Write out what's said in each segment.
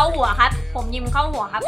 เข้าหัวครับ ผมยิงเข้าหัวครับ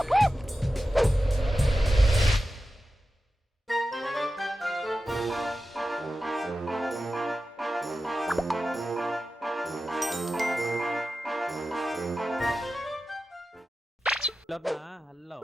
รถมาฮัลโหล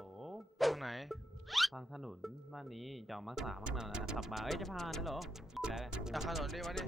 ตรงไหน ทางถนนบ้านนี้ยองมาสามมักนานแล้วนะขับมาเอ้ยจะพานนะเหรออีกแล้วจากถนนดิมาดิ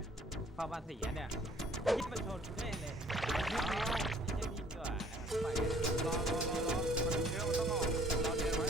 เข้าบ้านสี่อะเนี่ยคิดมันชนแน่เลย รอรอรอรอมันเยอะมันต้องออกรอเรียนไว้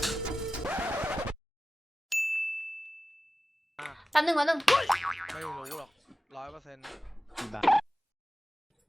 แป๊บหนึงแป๊บหนึงไม่รู้หรอกร้อยเปอร์เซ็นต์กี่บาท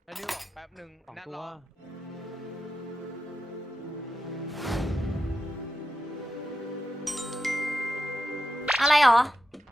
ไอ้นิวบอกแป๊บหนึ่งสองนัดตัรวออะไรหรอ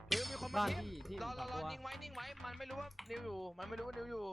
เฮ้ยมีคนมาบ้านทิ่มที่ที่รอสรอองรอตัวนิ่งไว้นิ่งไว้มันไม่รู้ว่านิวอยู่มันไม่รู้ว่านิวอยู่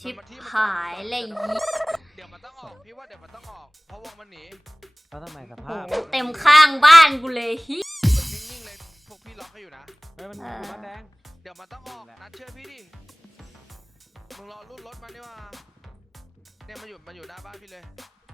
ชิบมันมาที่หายเลยยี่เดี๋ยวมันต้องออกพี่ว่าเดี๋ยวมันต้องออกเพราะวงมันหนีแล้วทำไมสโอ้ภาพโหเต็มข้างบ้านกูเลยฮิมันนิ่งๆเลยพวกพี่ล็อกให้อยู่นะเฮ้ยมันอยู่บ้านแดงเดี๋ยวมันต้องออกนัดเชื่อพี่ดิมึงรอรุ่นรถมันดีกว่าเนี่ยมันอยู่มันอยู่หน้าบ้านพี่เลย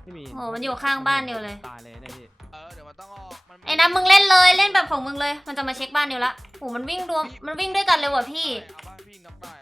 ไม่มีโอ้โหมันอยู่ข้างบ้านนิวเลยตายเลยเนี่ยพี่เออเดี๋ยวมันต้องออกมันไอ้น้ำมึงเล่นเลยเล่นแบบของมึงเลย มันจะมาเช็คบ้านนิวละโอ้โหมันวิ่งรวมมันวิ่งด้วยกันเลยว่ะพี่เอาบ้านพี่น็อกได้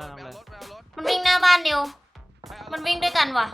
อะเออไปเอารถไปเอารถมันวิ่งหน้าบ้านนิวไปเอารถมันวิ่งด้วยกันว่ะ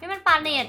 นี่มันปาเนต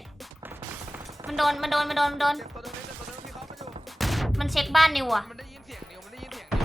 มันโดน มันโดน มันโดน มันโดน เจ็บตัวตรงนี้เจ็บตัวตรงนี้พี่เขาไปอยู่มันเช็คบ้านนิวอะ มันได้ยินเสียงนิวมันได้ยินเสียงอยู่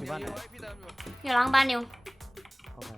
นิวบ้านไหนนิวไว้พี่เติมอยู่อยู่หลังบ้านนิว โอเค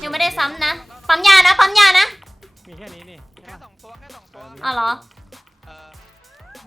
นิวไม่ได้ซ้ำนะ ปั๊มยานะ ปั๊มยานะ มีแค่นี้นี่ใช่แค่ปะสองตัวแค่สองตัว อ๋อเหรอ เออ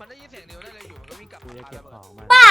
มันได้ยินเสียงนิวได้เลยอยู่มันก็วิ่งกลับกูจะเก็บมาของมาบ้า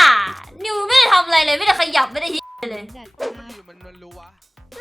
นิวไม่ได้ทำอะไรเลยไม่ได้ขยับไม่ได้ฮิเลยมันอยู่มันมันรู้วะ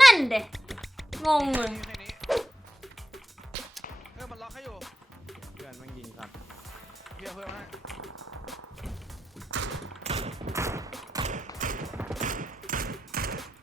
นั่นเด็งงเลยแค่นี้เออมันล็อกให้อยู่เพื่อนมันยิงครับพี่เอาเพิ่มให้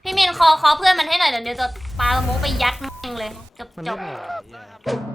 พี่มินคอคอเพื่อนมันให้หน่อยเดี๋ยวเดี๋ยวจะปาสโมกไปยัดแม่งเลยจบมันจไม่บเหนื่อยได้ครับ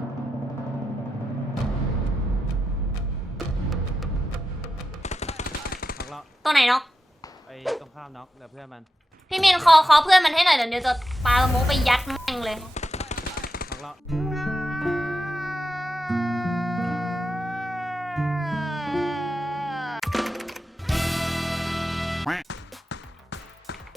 ตัวไหนเนาะไอ้ตรงข้ามน็อกเดี๋ยวเพื่อนมันพี่มินคอคอเพื่อนมันให้หน่อยเดี๋ยวเดี๋ยวจะปาสโมกไปยัดแม่งเลยของเรา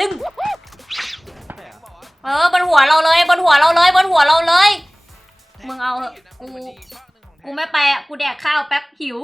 ลึ่งใช่เหรอบอกว่าเออบนหัวเราเลย บนหัวเราเลย บนหัวเราเลย มึงเอาเหอะกู กูไม่ไปอะ กูแดกข้าวแป๊บหิว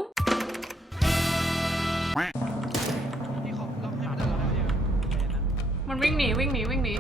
พี่เขาล็อกให้ถามไม่ได้เราหรอได้ยังใจเย็นนะมันวิ่งหนีวิ่งหนีวิ่งหนี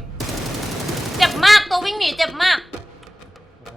เจ็บมากตัววิ่งหนีเจ็บมากโอเค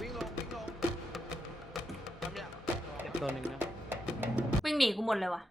วิ่งลงวิ่งลงทำอย่าง เจ็บตัวหนึ่งนะ วิ่งหนีกูหมดเลยว่ะ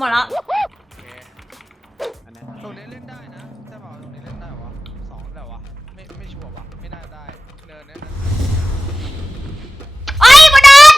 หมดแล้ว โอเคอันนี้ตรงนี้เล่นได้นะใช่เปล่าตรงนี้เล่นได้วะสองได้วะไม่ไม่ชัวร์วะไม่น่าได้เนินเนี่ยนะเอ้ยมาเดิน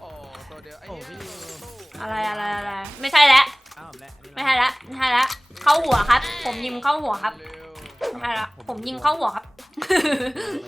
โอ้ตัวเดียวไอ้โอ้เหี้ยพี่ตู้อะไรอะไรอะไร ไม่ใช่แล้ว อ้าวและอันนี้ไม่ใช่แล้วไม่ใช่แล้วเข้าหัวครับ ผมยิงเข้าหัวครับ เร็วไม่ใช่แล้วผมยิงเข้าหัวครับไม่ตอบไม่ตอบ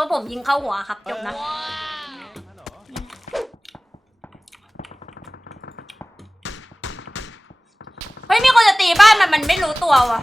ก็ผมยิงเข้าหัวครับจบนะเฮ้ยมีคนจะตีบ้านมันมันไม่รู้ตัวว่ะ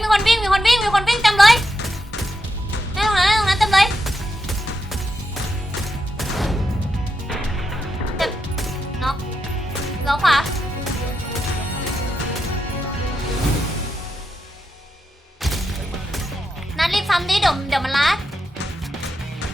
มีคนวิ่งมีคนวิ่งมีคนวิ่งเต็มเลยนั่นตรงนั้นตรงนั้นเต็มเลยเจ็บน็อกล้วขวานัดรีบซ้ำดิเดี๋ยวเดี๋ยวมันลัด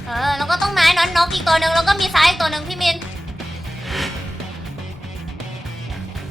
เออแล้วก็ต้องไม้น็อตน็อกอีกตัวหนึ่งแล้วก็มีซ้ายอีกตัวหนึ่งพี่มิน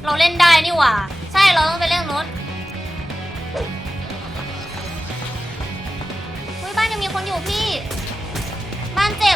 เราเล่นได้นี่หว่า ใช่เราต้องไปเล่นนู้น มีคนอยู่พี่ บ้านเจ็บ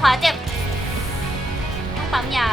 ขวาเจ็บ ต้องปั๊มยา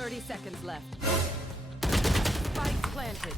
30 seconds left. Spike planted.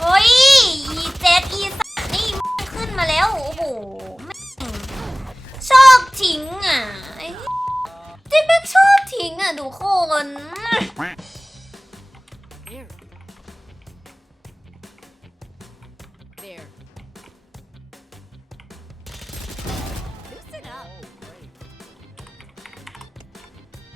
โอ้ยอีเจ็ดอีสัตว์นี่มันขึ้นมาแล้ว โอ้โหแม่งชอบทิ้งอะไอ้เจ๊แม่งชอบทิ้งอะ ดูโคน There.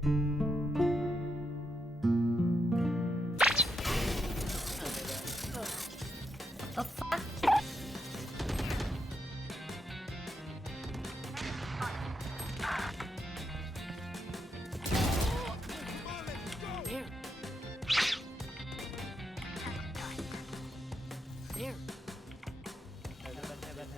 ก็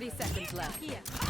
30 seconds left. Here.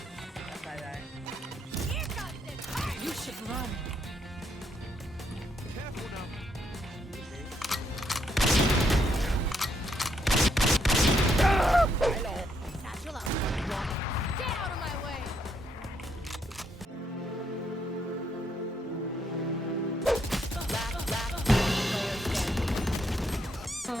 เอ้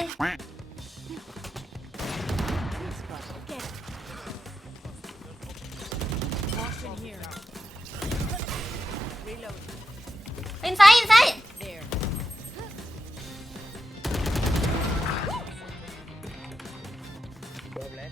ย Get it. Caution here. Reload. อินไซด์อินไซด์ There. โดนเลย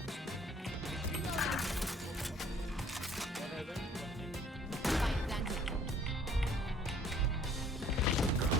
Spike planted.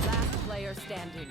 Last player standing.